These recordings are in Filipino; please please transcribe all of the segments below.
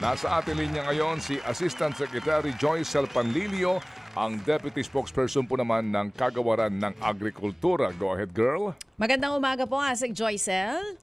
Nasa ating linya ngayon si Assistant Secretary Joyce Panlilio, ang Deputy Spokesperson po naman ng Kagawaran ng Agrikultura. Go ahead, girl. Magandang umaga po, Asik Joycel.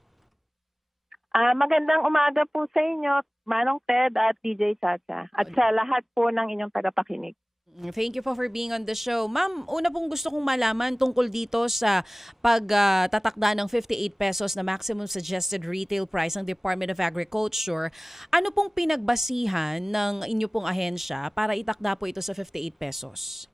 Ah, magandang umaga po sa inyo, Manong Ted at DJ Chacha. At sa lahat po ng inyong tagapakinig. Thank you po for being on the show. Ma'am, una pong gusto kong malaman tungkol dito sa pagtatakda ng 58 pesos na maximum suggested retail price ng Department of Agriculture. Ano pong pinagbasihan ng inyo pong ahensya para itakda po ito sa 58 pesos?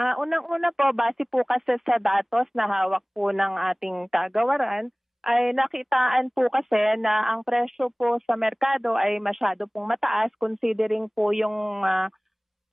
Ah, unang-una po, base po kasi sa datos na hawak po ng ating kagawaran, ay nakitaan po kasi na ang presyo po sa merkado ay masyado pong mataas considering po yung ah,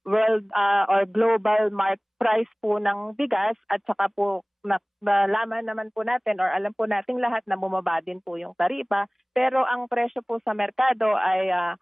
world ah, or global market price po ng bigas at saka po na, nalaman naman po natin or alam po nating lahat na bumaba din po yung taripa pero ang presyo po sa merkado ay ah,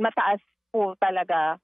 mataas po talaga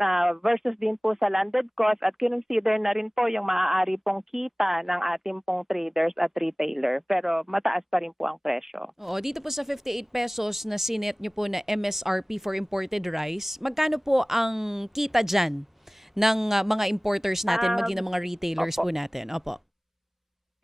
ah, versus din po sa landed cost at kinonsider na rin po yung maaari pong kita ng ating pong traders at retailer pero mataas pa rin po ang presyo. Oo, dito po sa 58 pesos na sinet nyo po na MSRP for imported rice, magkano po ang kita dyan ng uh, mga importers natin, Um, maging ng mga retailers po opo. natin? Opo.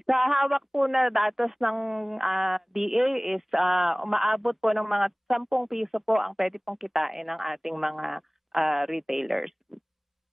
Sa hawak po na datos ng ah, DA is ah, umaabot po ng mga 10 piso po ang pwede pong kitain ng ating mga ah, retailers.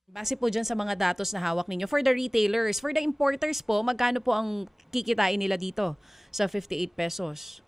Base po dyan sa mga datos na hawak ninyo. For the retailers, for the importers po, magkano po ang kikitain nila dito sa 58 pesos?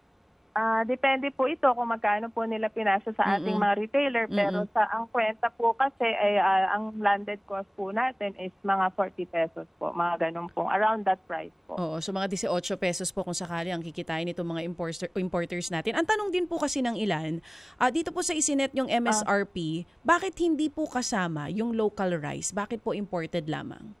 Ah, depende po ito kung magkano po nila pinasa sa ating Mm-mm. mga retailer pero sa ang kwenta po kasi ay ah, ang landed cost po natin is mga 40 pesos po, mga ganun po, around that price po. Oo, so mga 18 pesos po kung sakali ang kikitain nitong mga importer, importers natin. Ang tanong din po kasi ng ilan, ah, dito po sa isinet yung MSRP, bakit hindi po kasama yung local rice? Bakit po imported lamang?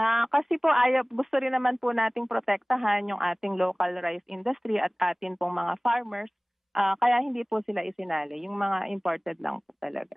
Ah, kasi po ayaw, gusto rin naman po nating protektahan yung ating local rice industry at atin pong mga farmers. Ah, kaya hindi po sila isinali, yung mga imported lang po talaga.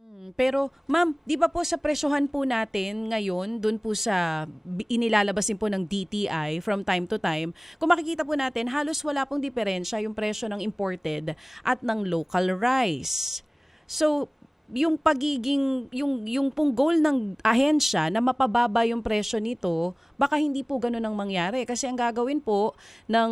Hmm, Pero ma'am, di ba po sa presyohan po natin ngayon, dun po sa bi- inilalabas din po ng DTI from time to time, kung makikita po natin, halos wala pong diferensya yung presyo ng imported at ng local rice. So, yung pagiging, yung, yung pong goal ng ahensya na mapababa yung presyo nito, baka hindi po ganun ang mangyari. Kasi ang gagawin po ng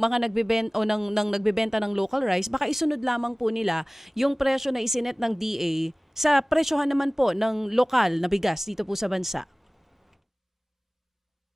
mga nagbebenta o ng, ng nagbebenta ng local rice, baka isunod lamang po nila yung presyo na isinet ng DA sa presyohan naman po ng lokal na bigas dito po sa bansa.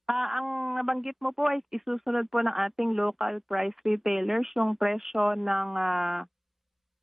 Ah, ang nabanggit mo po ay isusunod po ng ating local price retailers yung presyo ng ah,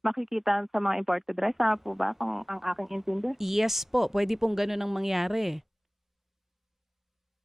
makikita sa mga imported rice. Tama po ba kung ang aking intindi? Yes po, pwede pong ganun ang mangyari.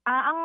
Ah, ang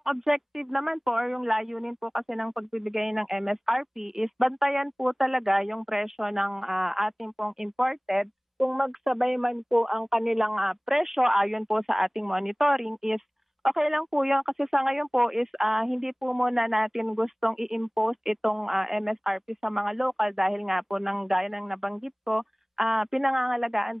objective naman po or yung layunin po kasi ng pagbibigay ng MSRP is bantayan po talaga yung presyo ng ah, ating pong imported. Kung magsabay man po ang kanilang ah, presyo ayon po sa ating monitoring is okay lang po yun kasi sa ngayon po is ah, hindi po muna natin gustong i-impose itong ah, MSRP sa mga local dahil nga po ng gaya ng nabanggit ko, ah, pinangangalagaan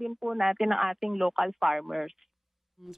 din po natin ang ating local farmers.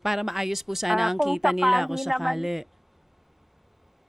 Para maayos po sana Ah, ang kita nila kung sakali naman-.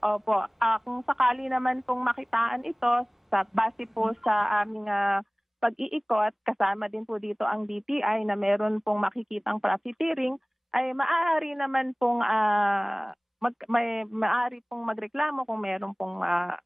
Opo, ah, kung sakali naman pong makitaan ito sa base po sa aming ah, pag-iikot, kasama din po dito ang DTI na meron pong makikitang profiteering, ay maaari naman pong ah, mag, may maaari pong magreklamo kung meron pong ah,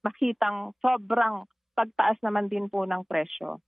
makitang sobrang pagtaas naman din po ng presyo.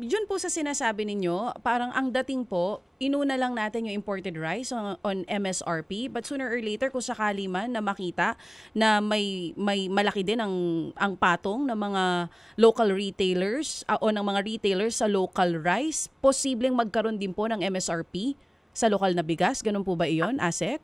Yun po sa sinasabi ninyo, parang ang dating po, inuna lang natin yung imported rice on, on MSRP, but sooner or later kung sakali man na makita na may may malaki din ang ang patong ng mga local retailers ah, o ng mga retailers sa local rice, posibleng magkaroon din po ng MSRP sa lokal na bigas. Ganun po ba iyon, Asek?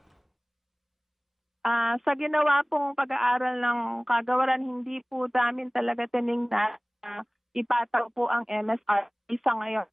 Ah, sa ginawa pong pag-aaral ng kagawaran, hindi po namin talaga tinignan na ipataw po ang MSRP sa ngayon.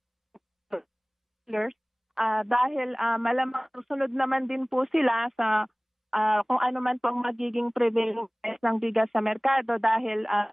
Ah, dahil ah, malamang susunod naman din po sila sa ah, kung ano man po ang magiging prevailing price ng bigas sa merkado dahil ah,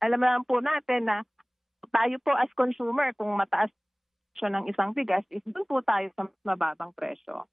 alam naman po natin na tayo po as consumer kung mataas siya ng isang bigas is doon po tayo sa mababang presyo.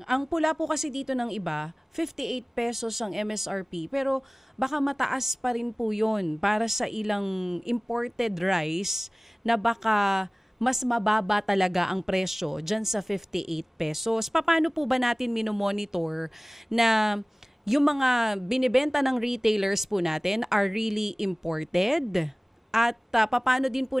Ang pula po kasi dito ng iba, 58 pesos ang MSRP pero baka mataas pa rin po yun para sa ilang imported rice na baka mas mababa talaga ang presyo dyan sa 58 pesos. Paano po ba natin minomonitor na yung mga binibenta ng retailers po natin are really imported? At uh, paano din po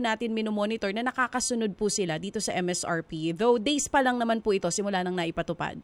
natin minomonitor na nakakasunod po sila dito sa MSRP? Though days pa lang naman po ito simula nang naipatupad.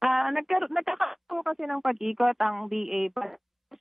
Ah, nagkaroon nagkakaroon kasi ng pag-ikot ang DA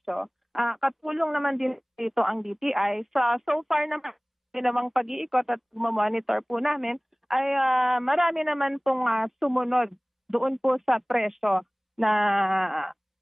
so ah katulong naman din dito ang DTI. So so far naman ginawang pag-iikot at monitor po namin ay ah, marami naman pong ah, sumunod doon po sa presyo na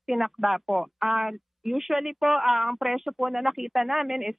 tinakda po. Ah, usually po ah, ang presyo po na nakita namin is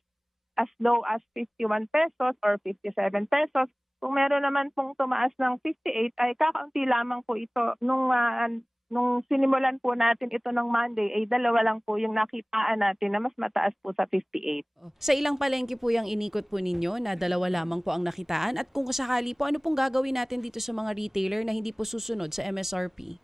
as low as 51 pesos or 57 pesos. Kung meron naman pong tumaas ng 58 ay kakaunti lamang po ito nung ah, nung sinimulan po natin ito ng Monday ay dalawa lang po yung nakitaan natin na mas mataas po sa 58. Sa ilang palengke po yung inikot po ninyo na dalawa lamang po ang nakitaan? At kung sakali po, ano pong gagawin natin dito sa mga retailer na hindi po susunod sa MSRP?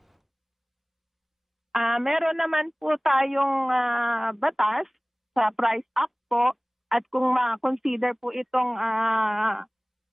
Ah, meron naman po tayong ah, batas sa price up po at kung ma-consider po itong ah,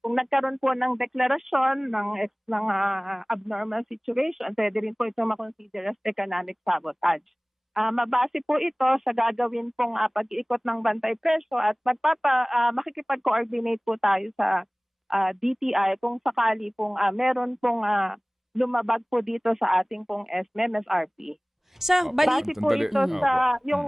kung nagkaroon po ng deklarasyon ng ng ah, abnormal situation, pwede rin po itong ma-consider as economic sabotage. Ah, mabase po ito sa gagawin pong ah, pag-iikot ng bantay presyo at magpapa ah, makikipag-coordinate po tayo sa ah, DTI kung sakali pong ah, meron pong ah, lumabag po dito sa ating pong MSRP. Sa Opo. bali, Base po Sandali. ito Mm. sa yung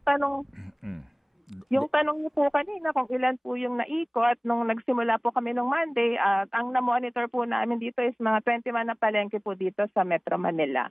tanong Mm. yung tanong niyo po kanina kung ilan po yung naikot nung nagsimula po kami nung Monday at ang na-monitor po namin dito is mga 21 na palengke po dito sa Metro Manila.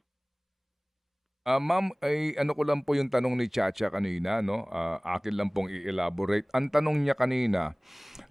Ah, ma'am, ay ano ko lang po yung tanong ni Chacha kanina, no? Ah, akin lang pong i-elaborate. Ang tanong niya kanina,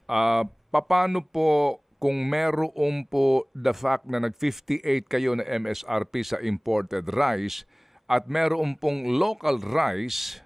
ah, paano po kung meron po the fact na nag-58 kayo na MSRP sa imported rice at meron pong local rice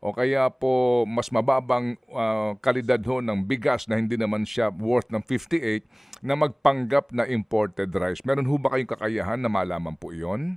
o kaya po mas mababang ah, kalidad ho ng bigas na hindi naman siya worth ng 58 na magpanggap na imported rice. Meron ho ba kayong kakayahan na malaman po iyon?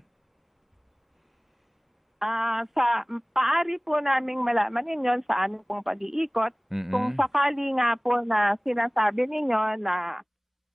Ah, sa paari po naming malaman ninyo sa aming pong pag-iikot Mm-mm. kung sakali nga po na sinasabi ninyo na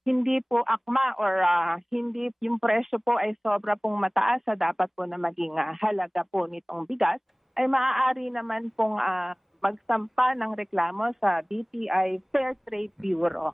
hindi po akma or ah, hindi yung presyo po ay sobra pong mataas sa dapat po na maging ah, halaga po nitong bigas, ay maaari naman pong ah, magsampa ng reklamo sa DTI Fair Trade Bureau.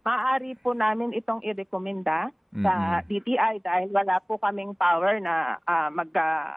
Maaari po namin itong irekomenda sa DTI dahil wala po kaming power na ah, mag ah,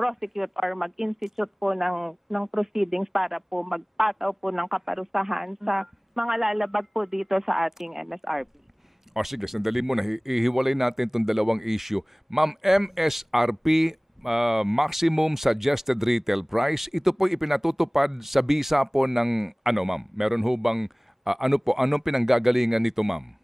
prosecute or mag-institute po ng ng proceedings para po magpataw po ng kaparusahan sa mga lalabag po dito sa ating MSRP. O sige, sandali muna. Hi- Ihiwalay natin itong dalawang issue. Ma'am, MSRP, uh, Maximum Suggested Retail Price, ito po ipinatutupad sa bisa po ng, ano ma'am, meron ho bang, uh, ano po, anong pinanggagalingan nito ma'am?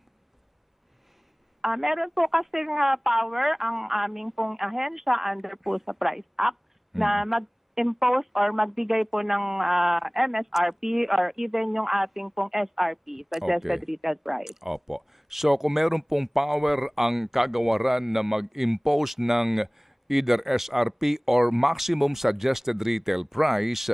Ah, meron po kasi nga power ang aming pong ahensya under po sa Price Act na mag-impose or magbigay po ng ah, MSRP or even yung ating pong SRP, Suggested Okay. Retail Price. Opo. So kung meron pong power ang kagawaran na mag-impose ng either SRP or Maximum Suggested Retail Price,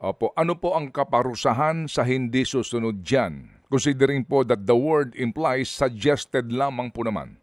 opo, ano po ang kaparusahan sa hindi susunod dyan? Considering po that the word implies suggested lamang po naman.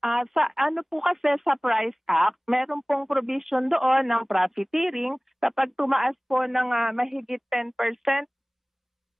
Ah, sa ano po kasi sa Price Act, meron pong provision doon ng profiteering kapag tumaas po ng ah, mahigit 10%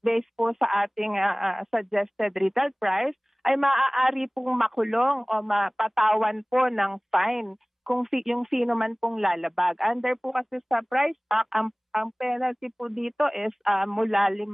based po sa ating ah, suggested retail price ay maaari pong makulong o mapatawan po ng fine kung si, yung sino man pong lalabag. Under po kasi sa Price Act, ang, ang penalty po dito is ah, mula 5,000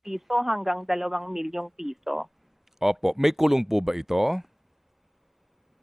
piso hanggang 2 milyong piso. Opo. May kulong po ba ito?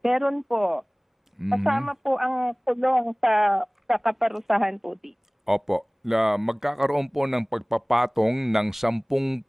Meron po. Mhm. Kasama po ang kulong sa sa kaparusahan po dito. Opo. La, magkakaroon po ng pagpapatong ng 10%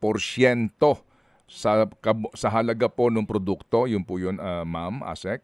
sa, kab- sa halaga po ng produkto. Yun po yun, ah, ma'am, Asek.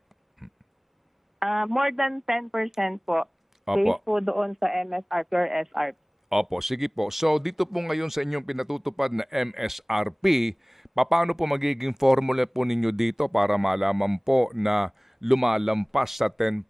Ah, more than 10% po Opo. based po doon sa MSRP or SRP. Opo, sige po. So dito po ngayon sa inyong pinatutupad na MSRP, paano po magiging formula po ninyo dito para malaman po na lumalampas sa 10%?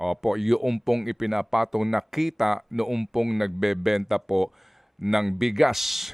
Opo, yung pong ipinapatong na kita noong pong nagbebenta po ng bigas.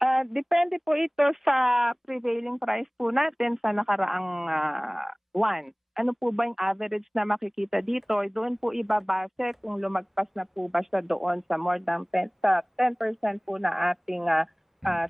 Ah, depende po ito sa prevailing price po natin sa nakaraang ah, one. Ano po ba yung average na makikita dito? Doon po ibabase kung lumagpas na po ba siya doon sa more than 10, sa 10% po na ating uh,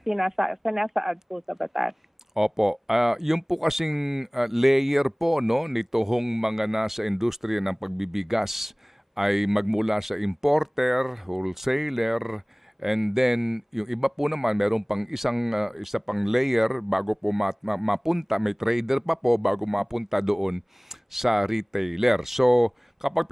sinasa, sinasaad po sa batas. Opo, ah yung po kasing ah, layer po no nito hong mga nasa industriya ng pagbibigas ay magmula sa importer, wholesaler, and then yung iba po naman meron pang isang ah, isa pang layer bago po ma- ma- mapunta, may trader pa po bago mapunta doon sa retailer. So, kapag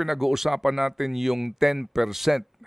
pinag-uusapan natin yung 10%,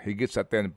higit sa 10%,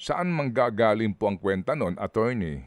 saan manggagaling po ang kwenta nun, attorney?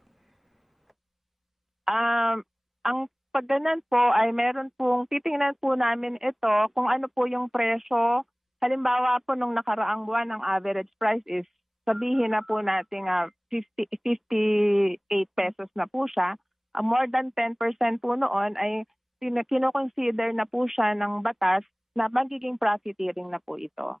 Um, ang pagganan po ay meron pong titingnan po namin ito kung ano po yung presyo. Halimbawa po nung nakaraang buwan ang average price is sabihin na po natin ah, 50, 58 pesos na po siya. Ah, more than 10% po noon ay kinoconsider na po siya ng batas na magiging profiteering na po ito.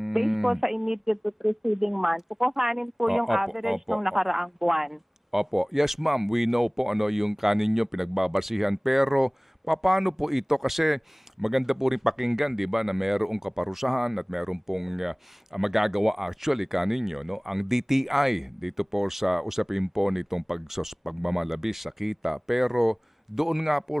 Based po sa immediate preceding month, kukuhanin po O- yung opo, average opo, opo. nakaraang buwan. Opo. Yes, ma'am. We know po ano yung kanin nyo pinagbabasihan. Pero paano po ito? Kasi maganda po rin pakinggan, di ba, na mayroong kaparusahan at mayroong pong uh, magagawa actually kanin nyo. No? Ang DTI, dito po sa usapin po nitong pagsos, pagmamalabis sa kita. Pero doon nga po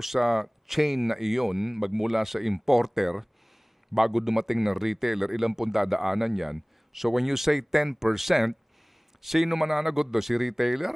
sa chain na iyon, magmula sa importer, bago dumating ng retailer, ilan pong dadaanan yan. So when you say 10%, Sino mananagot do? Si retailer?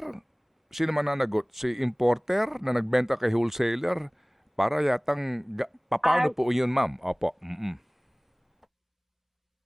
Sino mananagot? Si importer na nagbenta kay wholesaler? Para yatang, paano Ah. po yun, ma'am? Opo. mm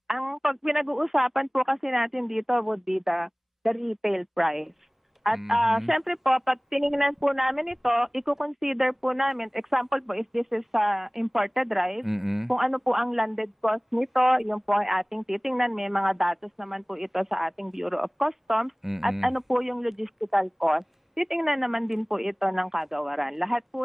ang pag pinag-uusapan po kasi natin dito would be the the retail price. At ah, Mhm. syempre po, pag tinignan po namin ito, i-consider po namin, example po, if this is sa imported rice, mm kung ano po ang landed cost nito, yun po ay ating titingnan. May mga datos naman po ito sa ating Bureau of Customs. At Mm-mm. ano po yung logistical cost. Titingnan naman din po ito ng kagawaran. Lahat po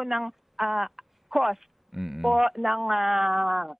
ng ah, cost Mm-mm. po ng ah,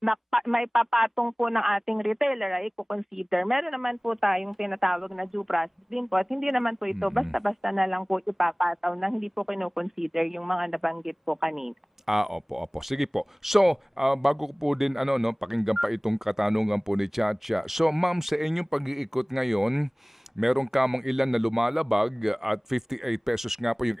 nakpa- may papatong po ng ating retailer ay i-consider. Meron naman po tayong tinatawag na due process din po at hindi naman po ito Mhm. basta-basta na lang po ipapataw na hindi po kinoconsider yung mga nabanggit po kanina. Ah, opo, opo. Sige po. So, ah, bago po din ano no, pakinggan pa itong katanungan po ni Chacha. So, ma'am, sa inyong pag-iikot ngayon, meron kamang ilan na lumalabag at 58 pesos nga po yung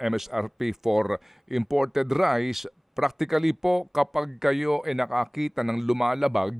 MSRP for imported rice. Practically po, kapag kayo ay nakakita ng lumalabag,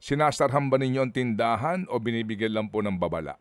sinasarhan ba ninyo ang tindahan o binibigyan lang po ng babala?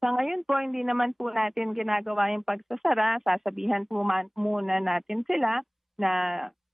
Sa ngayon po, hindi naman po natin ginagawa yung pagsasara. Sasabihan po muna natin sila na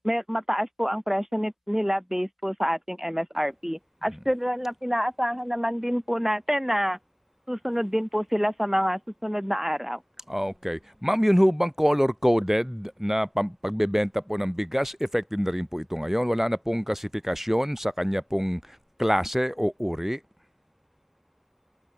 may, mataas po ang presyo ni- nila based po sa ating MSRP. At sila lang pinaasahan naman din po natin na susunod din po sila sa mga susunod na araw. Okay. Ma'am, yun ho bang color-coded na pagbebenta po ng bigas? Effective na rin po ito ngayon. Wala na pong klasifikasyon sa kanya pong klase o uri?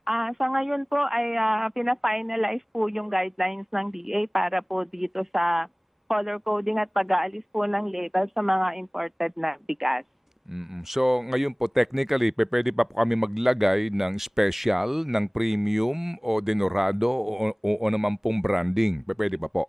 Ah, sa ngayon po ay ah, pina-finalize po yung guidelines ng DA para po dito sa color coding at pag-aalis po ng label sa mga imported na bigas. Mm-mm. So, ngayon po, technically, pwede pa po kami maglagay ng special, ng premium, o denorado, o, o, o naman pong branding. Pwede pa po.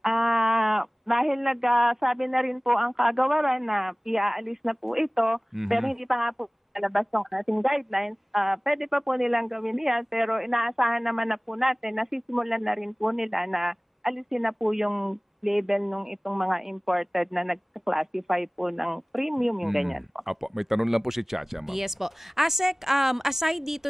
Ah, dahil nagsabi na rin po ang kagawaran na iaalis na po ito, Mhm. pero hindi pa nga po alabas ng ating guidelines, ah, pwede pa po nilang gawin yan, pero inaasahan naman na po natin na sisimulan na rin po nila na alisin na po yung label nung itong mga imported na nag-classify po ng premium, yung ganyan po. Apo, may tanong lang po si Chacha, ma'am. Yes po. Asek, um, aside dito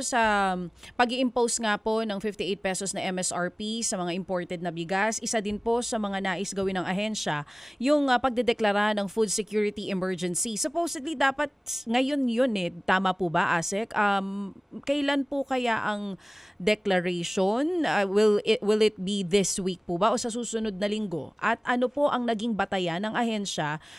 sa um, pag impose nga po ng 58 pesos na MSRP sa mga imported na bigas, isa din po sa mga nais gawin ng ahensya, yung uh, pagdedeklara ng food security emergency. Supposedly dapat ngayon yun eh. Tama po ba, Asek? Um, kailan po kaya ang declaration? Uh, will, it, will it be this week po ba o sa susunod na linggo? At ano po ang naging batayan ng ahensya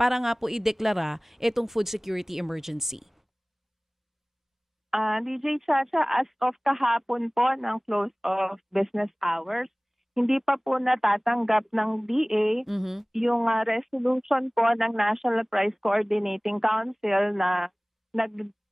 para nga po ideklara itong food security emergency? Ah, DJ Chacha, as of kahapon po ng close of business hours, hindi pa po natatanggap ng DA Mhm. yung ah, resolution po ng National Price Coordinating Council na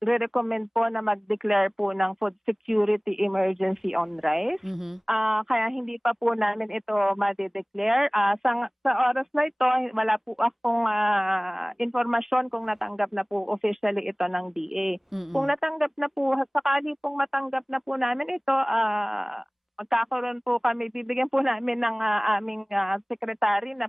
nagre-recommend po na mag-declare po ng food security emergency on rice. Mhm. Ah, kaya hindi pa po namin ito ma-declare. Ah, sa, sa oras na ito, wala po akong ah, informasyon kung natanggap na po officially ito ng DA. Mhm. Kung natanggap na po, sakali pong matanggap na po namin ito, ah, magkakaroon po kami, bibigyan po namin ng ah, aming ah, secretary na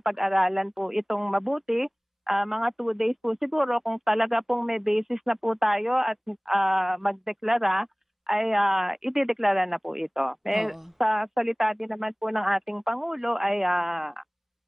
pag-aralan po itong mabuti. Ah, mga two days po siguro kung talaga pong may basis na po tayo at ah, magdeklara, ay uh, idedeklara na po ito. May, Oo. sa salita din naman po ng ating Pangulo ay ah,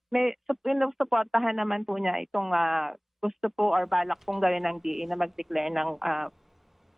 may sup- suportahan naman po niya itong ah, gusto po or balak pong gawin ng DA na mag-declare ng ah,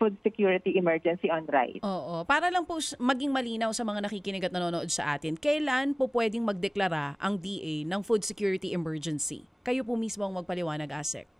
food security emergency on rice. Oo. Para lang po maging malinaw sa mga nakikinig at nanonood sa atin, kailan po pwedeng magdeklara ang DA ng food security emergency? Kayo po mismo ang magpaliwanag, ASEC.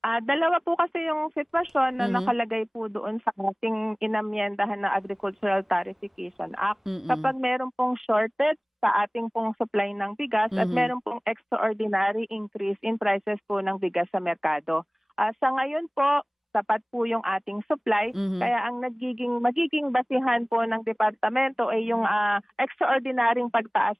Ah, dalawa po kasi yung sitwasyon na Mhm. nakalagay po doon sa ating inamyendahan na Agricultural Tarification Act. Mm-mm. Kapag meron pong shortage sa ating pong supply ng bigas at Mhm. meron pong extraordinary increase in prices po ng bigas sa merkado. Ah, sa ngayon po, sapat po yung ating supply. Mhm. Kaya ang nagiging magiging basihan po ng departamento ay yung ah, extraordinaryong pagtaas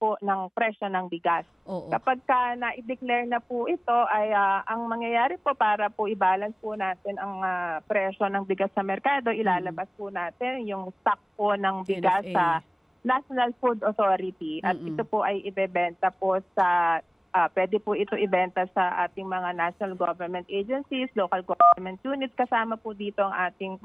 po ng presyo ng bigas. Oo. Kapag ka na-declare na po ito ay ah, ang mangyayari po para po i-balance po natin ang ah, presyo ng bigas sa merkado, ilalabas po natin yung stock po ng bigas sa National Food Authority at Mm-mm. ito po ay ibebenta po sa ah, pwede po ito ibenta sa ating mga national government agencies, local government units kasama po dito ang ating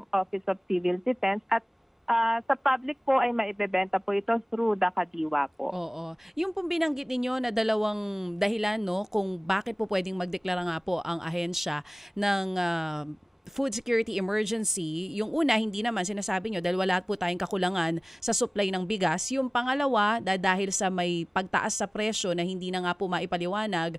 Office of Civil Defense at ah, sa public po ay maibebenta po ito through the Kadiwa po. Oo. Yung pong binanggit ninyo na dalawang dahilan no kung bakit po pwedeng magdeklara nga po ang ahensya ng ah, food security emergency. Yung una, hindi naman sinasabi nyo dahil wala po tayong kakulangan sa supply ng bigas. Yung pangalawa, da- dahil sa may pagtaas sa presyo na hindi na nga po maipaliwanag.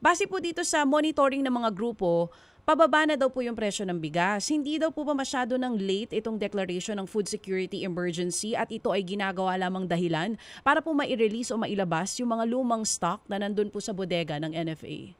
Base po dito sa monitoring ng mga grupo, pababa na daw po yung presyo ng bigas. Hindi daw po ba masyado ng late itong declaration ng food security emergency at ito ay ginagawa lamang dahilan para po mai-release o mailabas yung mga lumang stock na nandun po sa bodega ng NFA?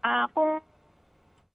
Ah, kung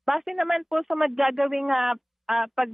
base naman po sa magagawing ah, ah, pag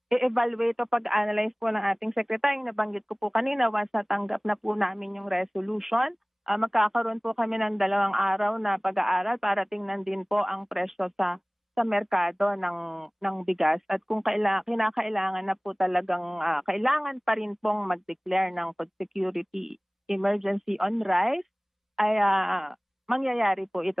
i-evaluate o pag-analyze po ng ating secretary, nabanggit ko po kanina, once natanggap na po namin yung resolution, ah, magkakaroon po kami ng dalawang araw na pag-aaral para tingnan din po ang presyo sa sa merkado ng ng bigas. At kung kaila, kinakailangan na po talagang ah, kailangan pa rin pong mag-declare ng food security emergency on rice ay ah, mangyayari po ito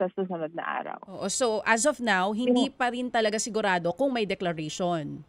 sa susunod na araw. Oo, so as of now, hindi pa rin talaga sigurado kung may declaration.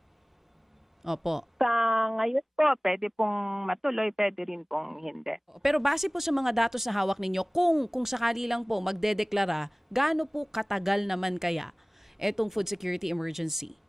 Opo. Sa ngayon po, pwede pong matuloy, pwede rin pong hindi. Pero base po sa mga datos na hawak ninyo, kung kung sakali lang po magdedeklara, gaano po katagal naman kaya etong food security emergency?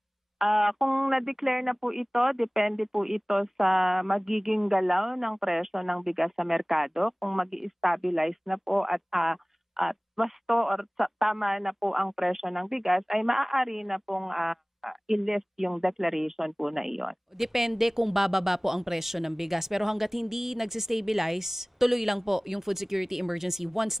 Ah, kung na-declare na po ito, depende po ito sa magiging galaw ng presyo ng bigas sa merkado. Kung mag stabilize na po at ah, at wasto or tama na po ang presyo ng bigas, ay maaari na pong ah, ah, i-lift yung declaration po na iyon. Depende kung bababa po ang presyo ng bigas. Pero hanggat hindi nagsistabilize, tuloy lang po yung food security emergency once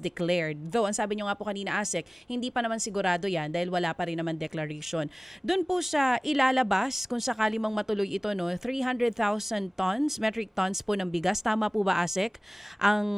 declared. Though, ang sabi nyo nga po kanina, ASEC, hindi pa naman sigurado yan dahil wala pa rin naman declaration. Doon po sa ilalabas, kung sakali mang matuloy ito, no, 300,000 tons, metric tons po ng bigas. Tama po ba, ASEC? Ang,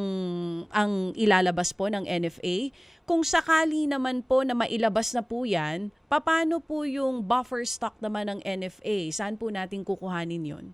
ang ilalabas po ng NFA. Kung sakali naman po na mailabas na po yan, paano po yung buffer stock naman ng NFA? Saan po natin kukuhanin yun?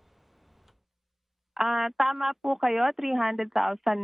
Ah, tama po kayo, 300,000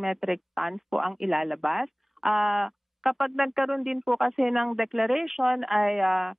metric tons po ang ilalabas. Ah, kapag nagkaroon din po kasi ng declaration ay ah,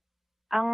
ang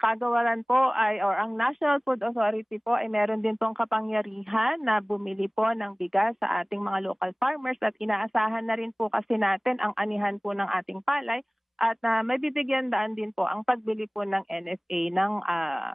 kagawaran po ay or ang National Food Authority po ay meron din pong kapangyarihan na bumili po ng bigas sa ating mga local farmers at inaasahan na rin po kasi natin ang anihan po ng ating palay at uh, may bibigyan daan din po ang pagbili po ng NFA ng ah,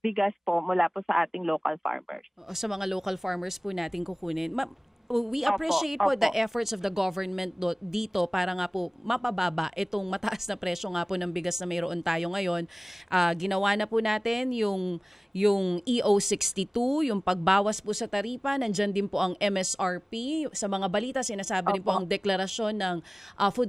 bigas po mula po sa ating local farmers. Sa mga local farmers po natin kukunin. Ma- we Opo, appreciate po the opo. efforts of the government do- dito para nga po mapababa itong mataas na presyo nga po ng bigas na mayroon tayo ngayon. Ah, ginawa na po natin yung yung E EO62, yung pagbawas po sa taripa, nandyan din po ang MSRP. Sa mga balita, sinasabi din po Opo. ang deklarasyon ng ah, food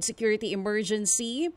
security emergency.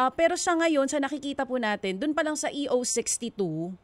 Ah, pero sa ngayon, sa nakikita po natin, dun pa lang sa E EO62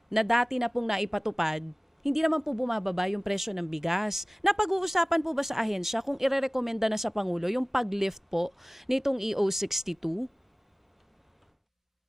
na dati na pong naipatupad, hindi naman po bumababa yung presyo ng bigas. Napag-uusapan po ba sa ahensya kung irerekomenda na sa Pangulo yung pag-lift po nitong E EO62?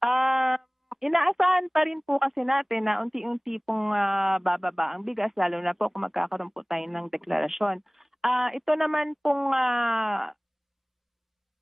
Ah, inaasahan pa rin po kasi natin na unti-unti pong ah, bababa ang bigas lalo na po kung magkakaroon po tayo ng deklarasyon. Ah, ito naman pong ah,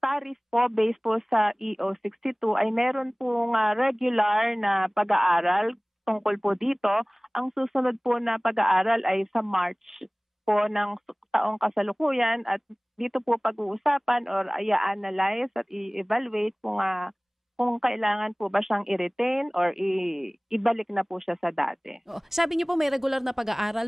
tariff po based po sa E EO62 ay meron pong ah, regular na pag-aaral tungkol po dito. Ang susunod po na pag-aaral ay sa March po ng taong kasalukuyan at dito po pag-uusapan or i-analyze at i-evaluate kung ah, kung kailangan po ba siyang i-retain or i- ibalik na po siya sa dati. Oh, sabi niyo po may regular na pag-aaral,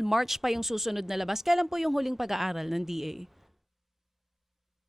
March pa yung susunod na labas. Kailan po yung huling pag-aaral ng DA?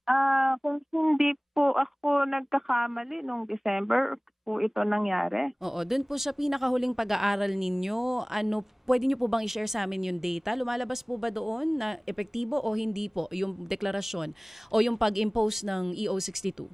Ah, kung hindi po ako nagkakamali nung December po ito nangyari. Oo, dun po sa pinakahuling pag-aaral ninyo, ano, pwede niyo po bang i-share sa amin yung data? Lumalabas po ba doon na epektibo o hindi po yung deklarasyon o yung pag-impose ng E EO62?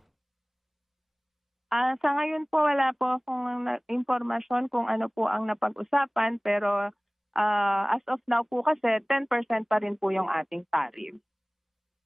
Ah, sa ngayon po wala po akong na- impormasyon kung ano po ang napag-usapan pero ah, as of now po kasi 10% pa rin po yung ating tariff.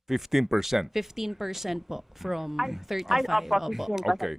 15%. 15% po from Ay, 35. Ay, opo, Opo. 15%. Okay.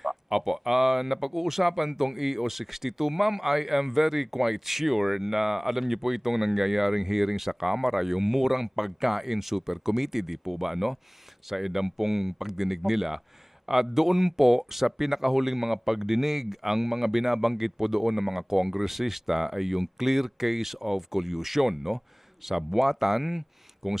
Opo, ah, napag-uusapan tong EO62. Ma'am, I am very quite sure na alam niyo po itong nangyayaring hearing sa Kamara, yung murang pagkain super committee, di po ba, no? Sa idang pong pagdinig nila. At doon po sa pinakahuling mga pagdinig, ang mga binabanggit po doon ng mga kongresista ay yung clear case of collusion, no? Sa buwatan, kung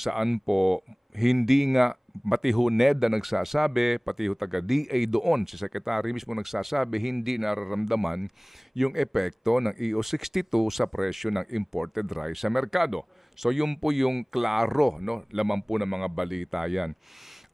saan po hindi nga pati ho NED na nagsasabi, pati ho taga DA doon, si Secretary mismo nagsasabi, hindi nararamdaman yung epekto ng EO62 sa presyo ng imported rice sa merkado. So yun po yung klaro, no? laman po ng mga balita yan.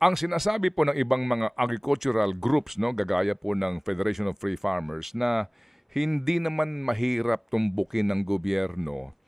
Ang sinasabi po ng ibang mga agricultural groups, no, gagaya po ng Federation of Free Farmers, na hindi naman mahirap tumbukin ng gobyerno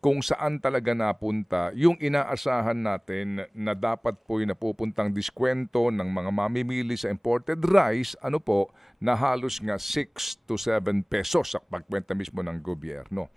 kung saan talaga napunta yung inaasahan natin na dapat po yung napupuntang diskwento ng mga mamimili sa imported rice, ano po, na halos nga 6 to 7 pesos sa pagkwenta mismo ng gobyerno.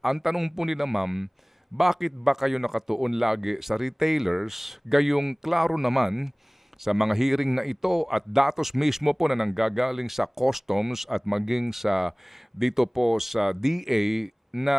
Ang tanong po nila ma'am, bakit ba kayo nakatuon lagi sa retailers, gayong klaro naman sa mga hearing na ito at datos mismo po na nanggagaling sa customs at maging sa dito po sa DA na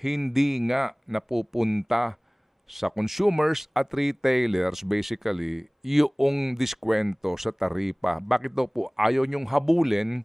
hindi nga napupunta sa consumers at retailers basically yung diskwento sa taripa. Bakit daw po ayaw niyong habulin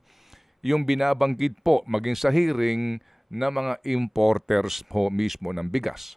yung binabanggit po maging sa hearing na mga importers po mismo ng bigas?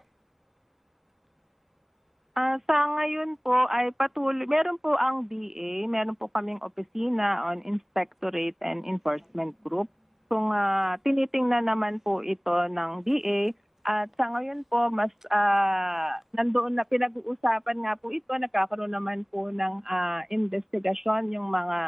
Ah, sa ngayon po ay patuloy, meron po ang DA, meron po kaming opisina on Inspectorate and Enforcement Group. Kung ah, tinitingnan naman po ito ng DA, at sa ngayon po mas ah, nandoon na pinag-uusapan nga po ito, nagkakaroon naman po ng ah, investigasyon yung mga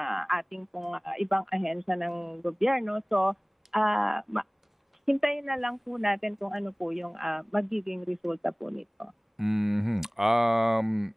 ating pong ah, ibang ahensya ng gobyerno. So, ma- hintayin na lang po natin kung ano po yung ah, magiging resulta po nito. Mhm. Um,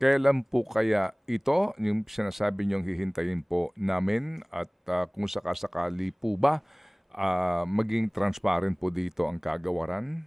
kailan po kaya ito, yung sinasabi niyong hihintayin po namin at ah, kung sakasakali po ba ah, maging transparent po dito ang kagawaran?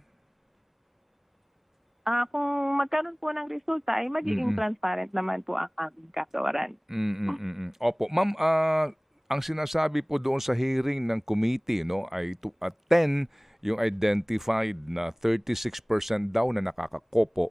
Ah, kung magkaroon po ng resulta ay magiging Mm-mm. transparent naman po ang aming kagawaran. Mm, mm, mm, mm. Opo. Ma'am, ah, ang sinasabi po doon sa hearing ng committee no, ay to, at 10 yung identified na 36% daw na nakakakopo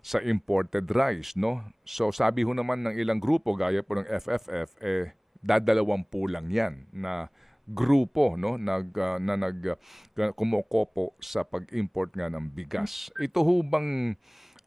sa imported rice. No? So sabi ho naman ng ilang grupo, gaya po ng FFF, eh, dadalawampu lang yan na grupo no nag ah, na nag ah, kumukopo sa pag-import nga ng bigas. Ito ho bang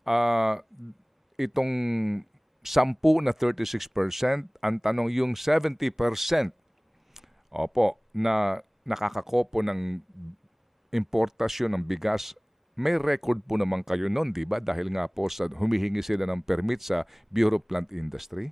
ah, itong 10 na 36%, ang tanong yung 70%, opo, na nakakakopo ng importasyon ng bigas, may record po naman kayo noon, di ba? Dahil nga po sa humihingi sila ng permit sa Bureau of Plant Industry.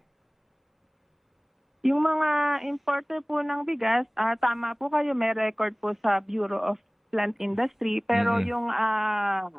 Yung mga importer po ng bigas, ah, tama po kayo, may record po sa Bureau of Plant Industry. Pero Mhm. yung ah,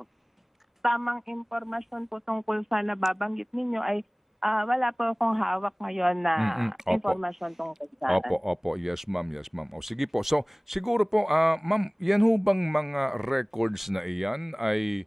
tamang impormasyon po tungkol sa nababanggit ninyo ay ah, wala po akong hawak ngayon na Mhm. Opo. impormasyon tungkol sa Opo, opo. Yes, ma'am. Yes, ma'am. O, sige po. So, siguro po, ah, ma'am, yan ho bang mga records na iyan ay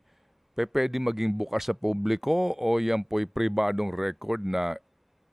pe- pwede maging bukas sa publiko o yan po'y pribadong record na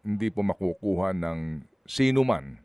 hindi po makukuha ng sino man?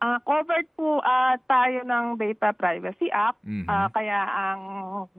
Ah, covered po ah, tayo ng Data Privacy Act. Mhm. Ah, kaya ang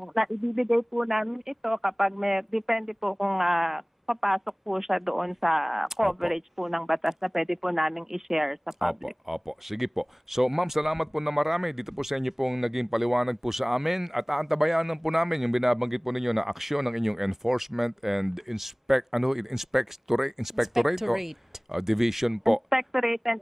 naibibigay po namin ito kapag may depende po kung ah, papasok po siya doon sa coverage po ng batas na pwede po namin i-share sa Opo, public. opo. Sige po. So, ma'am, salamat po na marami dito po sa inyo pong naging paliwanag po sa amin at aantabayanan po namin yung binabanggit po ninyo na aksyon ng inyong enforcement and inspect ano inspectorate inspectorate, o, Inspectorate. uh, division po Inspectorate and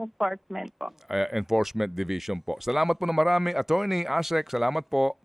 Enforcement po. uh, enforcement division po. Salamat po na marami, Attorney Asek. Salamat po.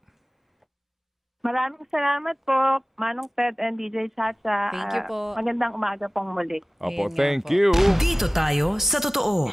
Maraming salamat po, Manong Ted and DJ Chacha. Thank you Ah, po. Magandang umaga pong muli. Opo, Ayun nga thank po. you. Dito tayo sa totoo.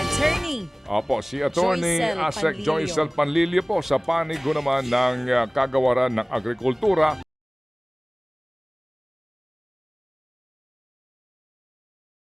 Attorney. Opo, si Attorney Joycel Asek Panlilio. Joycel Panlilio po sa panig ho naman ng uh, kagawaran ng agrikultura.